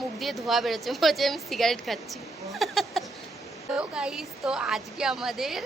মুখ দিয়ে ধোয়া বেরোচ্ছে, মনে হচ্ছে আমি সিগারেট খাচ্ছি। তো গাইস তো আজকে আমাদের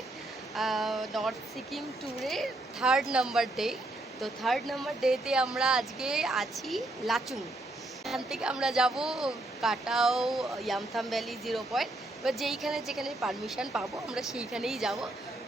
নর্থ সিকিম ট্যুরের থার্ড নাম্বার ডে তো থার্ড নাম্বার ডেতে আমরা আজকে আছি লাচুং। এখান থেকে আমরা যাব কাটাও, ইয়ামথাম ভ্যালি জিরো পয়েন্ট এবার যেইখানে যেখানে পারমিশন পাবো, আমরা সেইখানেই যাব।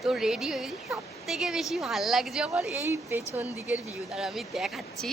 তো রেডি হয়ে সব থেকে বেশি ভালো লাগছে আমার এই পেছন দিকের ভিউ দ্বারা আমি দেখাচ্ছি।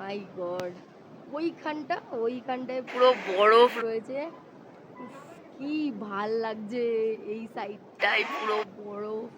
My God. ওইখানটা, ওইখানটায় পুরো বরফ রয়েছে। কি ভালো লাগছে এই সাইডটায় পুরো বরফ।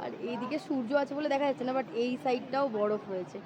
আর এইদিকে সূর্য আছে বলে দেখা যাচ্ছে না বাট এই সাইডটাও বরফ রয়েছে।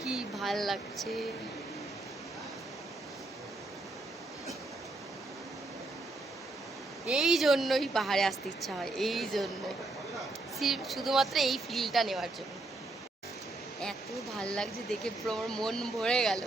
কি ভালো লাগছে। এই জন্যই পাহাড়ে আসতে ইচ্ছা হয়, এই জন্য সি- শুধুমাত্র এই ফিলটা নেওয়ার জন্য। ভালো লাগছে দেখে পুরো আমার মন ভরে গেল।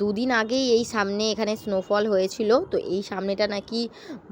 দুদিন আগেই এই সামনে এখানে স্নোফল হয়েছিল তো এই সামনেটা নাকি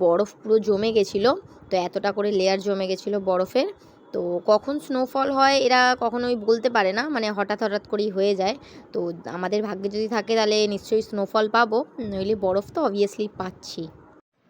বরফ পুরো জমে গেছিল তো এতটা করে লেয়ার জমে গেছিল বরফের। তো কখন স্নোফল হয় এরা কখনোই বলতে পারে না মানে হঠাৎ হঠাৎ করেই হয়ে যায়। তো আমাদের ভাগ্যে যদি থাকে তাহলে নিশ্চয়ই স্নোফল পাবো নইলে বরফ তো অবভিয়াসলি পাচ্ছি।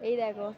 এই দেখো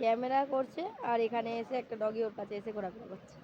ক্যামেরা করছে আর এখানে এসে একটা ডগি ওর কাছে এসে ঘোরাঘুরি করছে।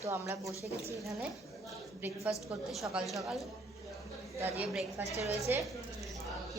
তো আমরা বসে গেছি এখানে। ব্রেকফাস্ট করতে সকাল সকাল। তো আজকে ব্রেকফাস্টে রয়েছে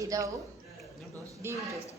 এটাও ডিম টোস্ট।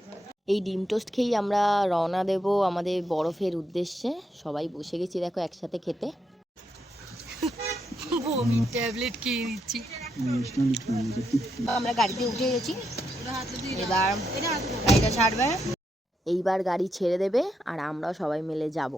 এই ডিম টোস্ট খেয়েই আমরা রওনা দেব আমাদের বরফের উদ্দেশ্যে। সবাই বসে গেছি দেখো একসাথে খেতে। বমি ট্যাবলেট খেয়ে নিচ্ছি। আমরা গাড়িতে উঠে গেছি। এবার গাড়িটা ছাড়বে। এইবার গাড়ি ছেড়ে দেবে আর আমরাও সবাই মিলে যাব।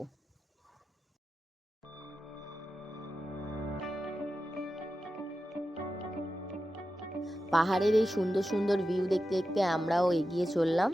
পাহাড়ের এই সুন্দর সুন্দর ভিউ দেখতে দেখতে আমরাও এগিয়ে চললাম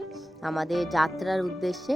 আমাদের যাত্রার উদ্দেশ্যে।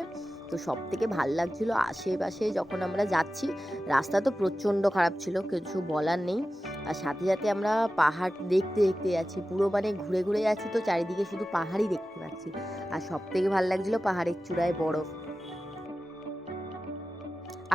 তো সব থেকে ভালো লাগছিল আশেপাশে যখন আমরা যাচ্ছি, রাস্তা তো প্রচণ্ড খারাপ ছিল, কিছু বলার নেই। আর সাথে সাথে আমরা পাহাড় দেখতে দেখতে যাচ্ছি, পুরো মানে ঘুরে ঘুরে যাচ্ছি তো চারিদিকে শুধু পাহাড়ই দেখতে পাচ্ছি। আর সব থেকে ভালো লাগছিল পাহাড়ের চূড়ায় বরফ।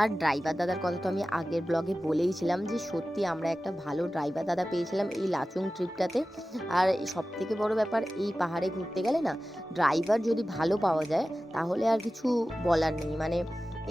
আর ড্রাইভার দাদার কথা তো আমি আগের ব্লগে বলেইছিলাম যে সত্যি আমরা একটা ভালো ড্রাইভার দাদা পেয়েছিলাম এই লাচুং ট্রিপটাতে আর সব থেকে বড় ব্যাপার, এই পাহাড়ে ঘুরতে গেলে না ড্রাইভার যদি ভালো পাওয়া যায়, তাহলে আর কিছু বলার নেই। মানে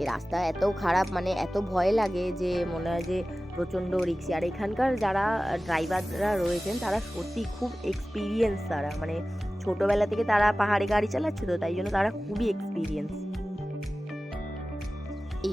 এই রাস্তা এত খারাপ মানে এত ভয় লাগে যে মনে হয় যে প্রচণ্ড রিক্সি আর এখানকার যারা ড্রাইভাররা রয়েছেন, তারা সত্যি খুব এক্সপিরিয়েন্স তারা। মানে ছোটোবেলা থেকে তারা পাহাড়ে গাড়ি চালাচ্ছে তো, তাই জন্য তারা খুবই এক্সপিরিয়েন্স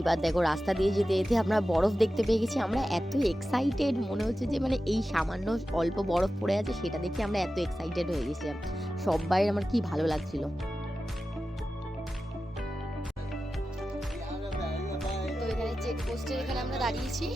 এইবার দেখো রাস্তা দিয়ে যেতে যেতে আমরা বরফ দেখতে পেয়ে গেছি। আমরা এত এক্সাইটেড মনে হচ্ছে যে মানে এই সামান্য অল্প বরফ পড়ে আছে, সেটা দেখে আমরা এত এক্সাইটেড হয়ে গেছিলাম। সবাই আমার কি ভালো লাগছিল। তো এখানে এখানে আমরা দাঁড়িয়েছি।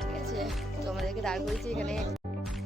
ঠিক আছে, তো আমাদেরকে দাঁড় করেছি এখানে।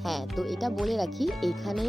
হ্যাঁ তো এটা বলে রাখি, এখানে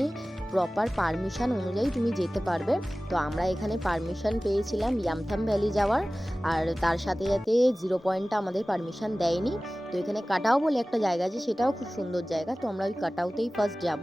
প্রপার পারমিশন অনুযায়ী তুমি যেতে পারবে। তো আমরা এখানে পারমিশন পেয়েছিলাম ইয়ামথাম ভ্যালি যাওয়ার, আর তার সাথে সাথে জিরো পয়েন্টটা আমাদের পারমিশন দেয়নি। তো এখানে কাটাও বলে একটা জায়গা আছে, সেটাও খুব সুন্দর জায়গা। তো আমরা ওই কাটাওতেই ফার্স্ট যাব।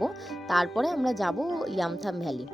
তারপরে আমরা যাব ইয়ামথাম ভ্যালি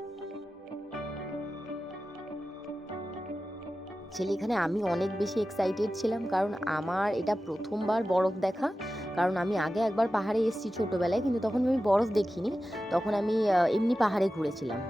ছেলে, এখানে আমি অনেক বেশি এক্সাইটেড ছিলাম, কারণ আমার এটা প্রথমবার বরফ দেখা। কারণ আমি আগে একবার পাহাড়ে এসেছি ছোটোবেলায়, কিন্তু তখন আমি বরফ দেখিনি। তখন আমি এমনি পাহাড়ে ঘুরেছিলাম।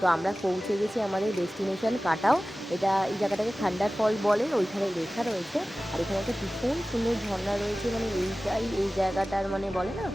তো আমরা পৌঁছে গেছি আমাদের ডেস্টিনেশন কাটাও। এটা এই জায়গাটাকে খান্ডার ফল বলে, ওইখানে লেখা রয়েছে। আর এখানে একটা ভীষণ সুন্দর ঝর্ণা রয়েছে মানে এইটাই এই জায়গাটার মানে বলে না?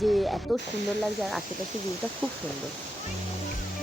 যে এত সুন্দর লাগছে আর আশেপাশে ভিউটা খুব সুন্দর।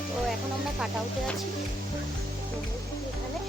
তো এখন আমরা কাটাউতে আছি। এখানে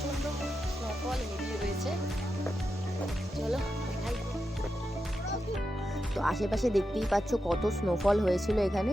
প্রচণ্ড স্নোফল হেভি রয়েছে। চলো তো আশেপাশে দেখতেই পাচ্ছ কত স্নোফল হয়েছিল এখানে।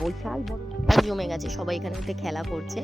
বিশাল বড় আর জমে গেছে, সবাই এখানে উঠে খেলা করছে।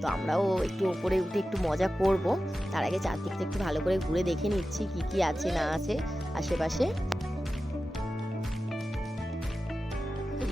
তো আমরাও একটু ওপরে উঠে একটু মজা করব। তার আগে চারদিকটা একটু ভালো করে ঘুরে দেখে নিচ্ছি কি কি আছে, না আছে আশেপাশে।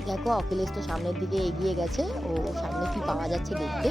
দেখো, অখিলেশ তো সামনের দিকে এগিয়ে গেছে। ও সামনে কি পাওয়া যাচ্ছে দেখতে।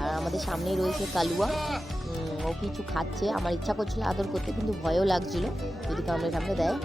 আর আমাদের সামনেই রয়েছে কালুয়া। ও কিছু খাচ্ছে। আমার ইচ্ছা করছিল আদর করতে, কিন্তু ভয়ও লাগছিল। যদি কামড়ে টামড়ে দেয়,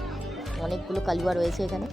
অনেকগুলো কালুয়া রয়েছে এখানে।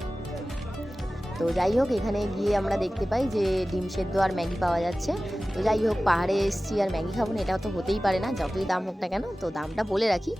তো যাই হোক এখানে গিয়ে আমরা দেখতে পাই যে ডিম সেদ্ধ আর ম্যাগি পাওয়া যাচ্ছে। তো যাই হোক পাহাড়ে এসেছি আর ম্যাগি খাব না এটা তো হতেই পারে না যতই দাম হোক না কেন। তো দামটা বলে রাখি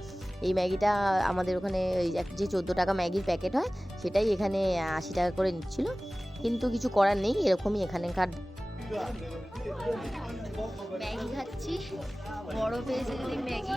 এই ম্যাগিটা আমাদের ওখানে ওই এক- যে চোদ্দ টাকা ম্যাগির প্যাকেট হয় সেটাই এখানে আশি টাকা করে নিচ্ছিল। কিন্তু কিছু করার নেই এরকমই এখানকার ম্যাগি খাচ্ছি বরফে এসে যদি ম্যাগি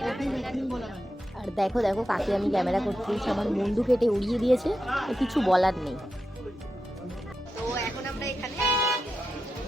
আর দেখো দেখো কাকে আমি ক্যামেরা করতে আমার মুন্ডু কেটে উড়িয়ে দিয়েছে কিছু বলার নেই। আমরা এখানে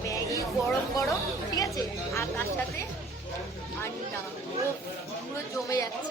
ম্যাগি গরম গরম ঠিক আছে? আর তার সাথে আন্ডা পুরো জমে যাচ্ছে।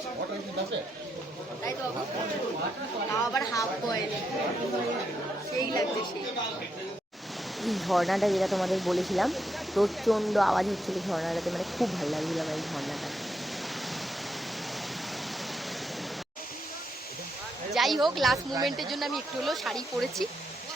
তাই তো আবার হাফ বয়েল সেই লাগছে সেই। এই ঝর্ণাটা যেটা তোমাদের বলেছিলাম প্রচণ্ড আওয়াজ হচ্ছিল ঝর্ণাটাতে। মানে খুব ভালো লাগছিল আমার এই ঝর্ণাটা। যাই হোক লাস্ট মুমেন্টের জন্য আমি একটু হলেও শাড়ি পরেছি।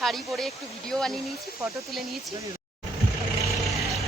শাড়ি পরে একটু ভিডিও বানিয়ে নিয়েছি ফটো তুলে নিয়েছি।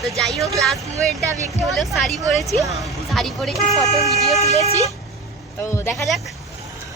তো যাই হোক লাস্ট মুমেন্টে আমি একটু হলেও শাড়ি পরেছি। শাড়ি পরে একটু ফটো ভিডিও তুলেছি। তো দেখা যাক।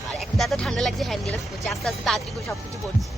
আর একটা তো ঠান্ডা লাগছে হ্যান্ড গ্লাভস পরছি, আস্তে আস্তে তাড়াতাড়ি করে সব কিছু পড়ছি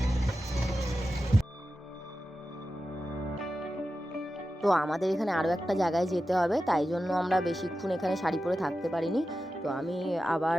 তো আমাদের এখানে আরও একটা জায়গায় যেতে হবে, তাই জন্য আমরা বেশিক্ষণ এখানে শাড়ি পরে থাকতে পারিনি। তো আমি আবার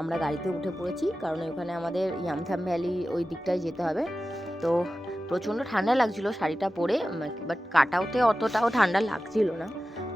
আমরা গাড়িতে উঠে পড়েছি, কারণ ওখানে আমাদের ইয়ামথাম ভ্যালি ওই দিকটায় যেতে হবে। তো প্রচণ্ড ঠান্ডা লাগছিল শাড়িটা পরে বাট কাটাওতে অতটাও ঠান্ডা লাগছিল না।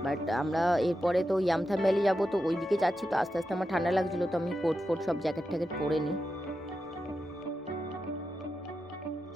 বাট আমরা এরপরে তো ইয়ামথাম ভ্যালি যাব, তো ওই দিকে যাচ্ছি, তো আস্তে আস্তে আমার ঠান্ডা লাগছিল, তো আমি কোট ফোট সব জ্যাকেট ট্যাকেট পরে নিই।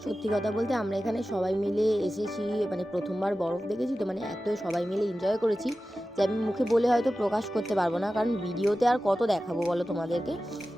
সত্যি কথা বলতে আমরা এখানে সবাই মিলে এসেছি মানে প্রথমবার বরফ দেখেছি তো মানে এত সবাই মিলে এনজয় করেছি যে আমি মুখে বলে হয়তো প্রকাশ করতে পারব না। কারণ ভিডিওতে আর কত দেখাবো বলো তোমাদেরকে?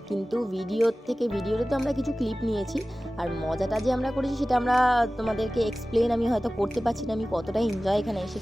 কিন্তু ভিডিও থেকে ভিডিওতে তো আমরা কিছু ক্লিপ নিয়েছি। আর মজাটা যে আমরা করেছি সেটা আমরা তোমাদেরকে এক্সপ্লেন আমি হয়তো করতে পারছি না, আমি কতটা এনজয় এখানে এসে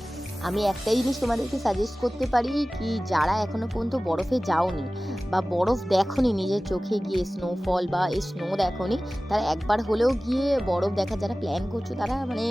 আমি একটাই জিনিস তোমাদেরকে সাজেস্ট করতে পারি কি, যারা এখনও পর্যন্ত বরফে যাওনি বা বরফ দেখোনি, নিজের চোখে গিয়ে স্নোফল বা এই স্নো দেখোনি, তারা একবার হলেও গিয়ে বরফ দেখার যারা প্ল্যান করছ, তারা মানে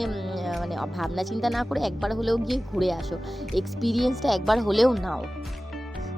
মানে ভাবনা চিন্তা না করে একবার হলেও গিয়ে ঘুরে আসো। এক্সপিরিয়েন্সটা একবার হলেও নাও।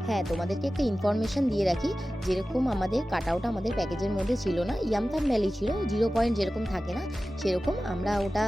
হ্যাঁ তোমাদেরকে একটা ইনফরমেশন দিয়ে রাখি যেরকম আমাদের কাটাওটা আমাদের প্যাকেজের মধ্যে ছিল না ইয়ামতাম ভ্যালি ছিল জিরো পয়েন্ট যেরকম থাকে না সেরকম আমরা ওটা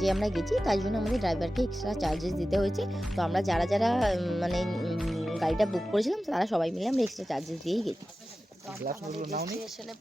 যে আমরা গেছি তাই জন্য আমাদের ড্রাইভারকে এক্সট্রা চার্জেস দিতে হয়েছে। তো আমরা যারা যারা মানে গাড়িটা বুক করেছিলাম তারা সবাই মিলে আমরা এক্সট্রা চার্জেস দিয়েই গেছি। ডেস্টিনেশনে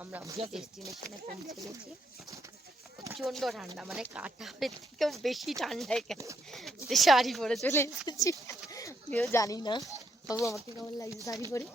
আমরা ডেস্টিনেশনে পৌঁছে প্রচণ্ড ঠান্ডা মানে কাটারের থেকেও বেশি ঠান্ডা এখানে শাড়ি পরে চলে এসেছি। আমিও জানি না। বাবু, আমাকে কেমন লাগছে? শাড়ি পরে?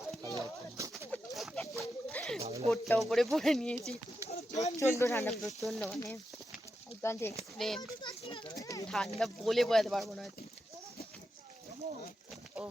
কোটটা উপরে পরে নিয়েছি। প্রচণ্ড ঠান্ডা, প্রচণ্ড মানে আই কান্ট এক্সপ্লেন ঠান্ডা বলে বোঝাতে পারব না। ও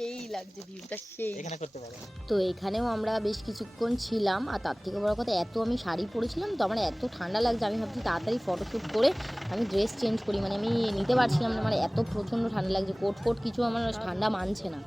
সেই লাগছে ভিউটা সেই। এখানে করতে পারো। তো এখানেও আমরা বেশ কিছুক্ষণ ছিলাম আর তার থেকে বড় কথা এত আমি শাড়ি পরেছিলাম তো আমার এত ঠান্ডা লাগছে আমি ভাবছি তাড়াতাড়ি ফটোশ্যুট করে আমি ড্রেস চেঞ্জ করি মানে আমি নিতে পারছিলাম না মানে এত প্রচণ্ড ঠান্ডা লাগছে কোট ফোট কিছু আমার ঠান্ডা মানছে না।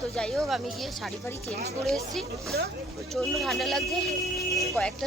তো যাই হোক আমি গিয়ে শাড়ি ফাড়ি চেঞ্জ করে এসেছি। প্রচণ্ড ঠান্ডা লাগছে কয়েকটা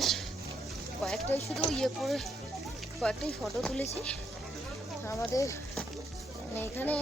কয়েকটাই শুধু ইয়ে করে কয়েকটাই ফটো তুলেছি। আমাদের মানে এখানে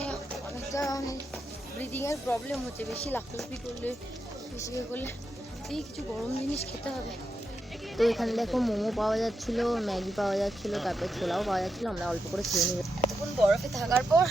অনেকটা মানে ব্রিদিংয়ের প্রবলেম হচ্ছে বেশি লাফালাফি করলে বেশি ইয়ে করলে এই কিছু গরম জিনিস খেতে হবে। তো এখানে দেখো মোমো পাওয়া যাচ্ছিল ম্যাগি পাওয়া যাচ্ছিল তারপর ছোলাও পাওয়া যাচ্ছিল আমরা অল্প করে খেয়ে নিয়ে এতক্ষণ বরফে থাকার পর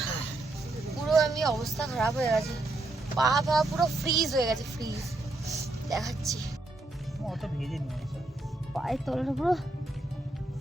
পুরো আমি অবস্থা খারাপ হয়ে গেছে। পা পা পুরো ফ্রিজ হয়ে গেছে ফ্রিজ দেখাচ্ছি। অত ভেজে নিয়ে পায়ের তলাটা পুরো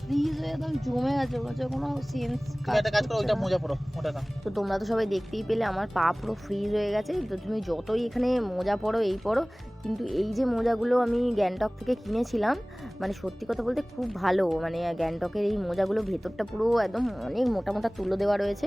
ফ্রিজ হয়ে একদম জমে গেছে ওর কোনো সেন্স একটা কাজ করো ওইটা মোজা পড়ো ওটা না তো তোমরা তো সবাই দেখতেই পেলে আমার পা পুরো ফ্রিজ হয়ে গেছে তো তুমি যতই এখানে মোজা পরো এই পরো কিন্তু এই যে মোজাগুলো আমি গ্যাংটক থেকে কিনেছিলাম মানে সত্যি কথা বলতে খুব ভালো মানে গ্যাংটকের এই মোজাগুলো ভেতরটা পুরো একদম অনেক মোটা মোটা তুলো দেওয়া রয়েছে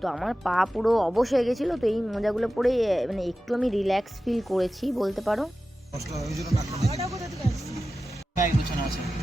তো আমার পা পুরো অবশ হয়ে গেছিল তো এই মোজাগুলো পরে মানে একটু আমি রিল্যাক্স ফিল করেছি বলতে পারো।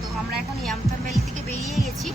তো আমরা এখন ইয়ামথাম ভ্যালি থেকে বেরিয়ে গেছি।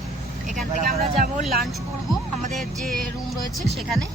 এখান থেকে আমরা যাব লাঞ্চ করব। আমাদের যে রুম রয়েছে সেখানে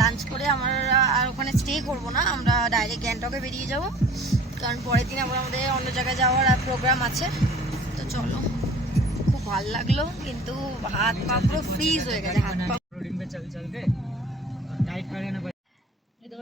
লাঞ্চ করে আমরা আর ওখানে স্টে করব না আমরা ডাইরেক্ট গ্যাংটকে বেরিয়ে যাব। কারণ পরের দিন আবার আমাদের অন্য জায়গায় যাওয়ার আর প্রোগ্রাম আছে। তো চলো খুব ভালো লাগল কিন্তু হাত পা পুরো ফ্রিজ হয়ে গেছে হাত পা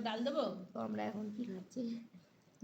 ডাল দেবো? আমরা এখন কি খাচ্ছি?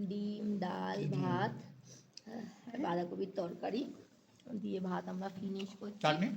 ডিম ডাল ভাত। বাঁধাকপির তরকারি দিয়ে ভাত আমরা ফিনিশ করছি। চাটনি?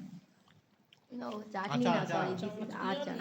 No, চাটনি আচার, না আচার, সরি আচার।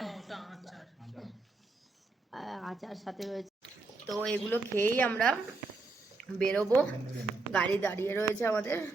আ- আচার। সাথে রয়েছে। তো এগুলো খেয়েই আমরা বেরোবো। গাড়ি দাঁড়িয়ে রয়েছে আমাদের।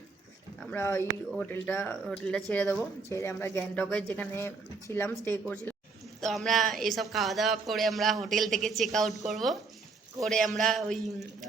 আমরা ওই হোটেলটা হোটেলটা ছেড়ে দেবো। ছেড়ে আমরা গ্যাংটকের যেখানে ছিলাম স্টে করছিলাম। তো আমরা এসব খাওয়া দাওয়া করে আমরা হোটেল থেকে চেক আউট করব। করে আমরা ওই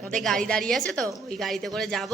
ওদের গাড়ি দাঁড়িয়ে আছে তো ওই গাড়িতে করে যাব।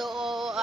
তো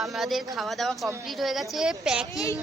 আমাদের খাওয়া দাওয়া কমপ্লিট হয়ে গেছে প্যাকিং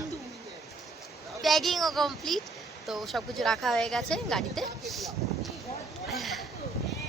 প্যাকিংও কমপ্লিট তো সব কিছু রাখা হয়ে গেছে গাড়িতে।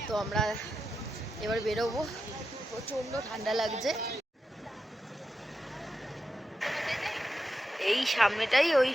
তো আমরা এবার বেরোবো। প্রচণ্ড ঠান্ডা লাগছে। এই সামনেটাই ওই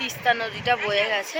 তিস্তা নদীটা বয়ে গেছে।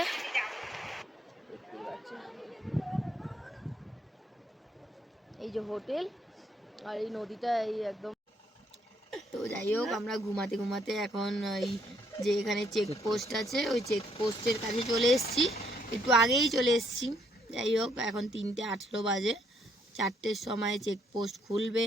এই যে হোটেল, আর এই নদীটা এই একদম তো যাই হোক, আমরা ঘুমাতে ঘুমাতে এখন এই যে এখানে চেকপোস্ট আছে, ওই চেকপোস্টের কাছে চলে এসেছি। একটু আগেই চলে এসেছি। যাই হোক, এখন তিনটে আঠেরো বাজে। চারটের সময় চেকপোস্ট খুলবে।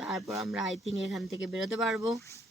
তারপর আমরা আই থিঙ্ক এখান থেকে বেরোতে পারব।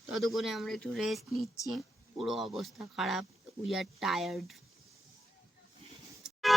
ততক্ষণে আমরা একটু রেস্ট নিচ্ছি। পুরো অবস্থা খারাপ। উই আর টায়ার্ড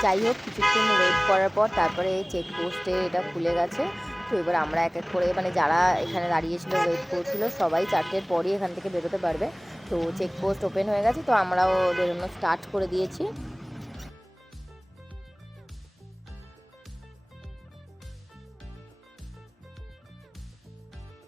যাই হোক, কিছুক্ষণ ওয়েট করার পর তারপরে চেক পোস্টে এটা খুলে গেছে। তো এবার আমরা এক এক করে মানে যারা এখানে দাঁড়িয়েছিল ওয়েট করছিল, সবাই চারটের পরই এখান থেকে বেরোতে পারবে। তো চেক পোস্ট ওপেন হয়ে গেছে, তো আমরাও বেরোনো স্টার্ট করে দিয়েছি।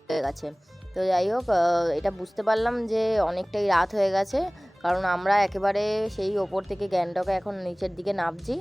হয়ে গেছে। তো যাই হোক এটা বুঝতে পারলাম যে অনেকটাই রাত হয়ে গেছে। কারণ আমরা একেবারে সেই ওপর থেকে গ্যাংটকে এখন নিচের দিকে নামছি।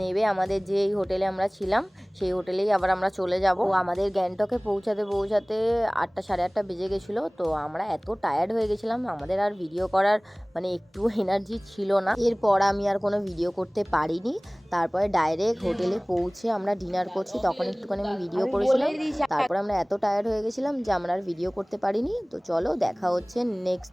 নেবে আমাদের যে এই হোটেলে আমরা ছিলাম সেই হোটেলেই আবার আমরা চলে যাব। আমাদের গ্যাংটকে পৌঁছাতে পৌঁছাতে আটটা সাড়ে আটটা বেজে গেছিল তো আমরা এত টায়ার্ড হয়ে গেছিলাম আমাদের আর ভিডিও করার মানে একটু এনার্জি ছিল না। এরপর আমি আর কোনো ভিডিও করতে পারিনি। তারপরে ডাইরেক্ট হোটেলে পৌঁছে আমরা ডিনার করছি তখন একটুখানি আমি ভিডিও করেছিলাম। তারপরে আমরা এত টায়ার্ড হয়ে গেছিলাম যে আমরা আর ভিডিও করতে পারিনি। তো চলো দেখা হচ্ছে নেক্সট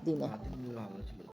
দিনে।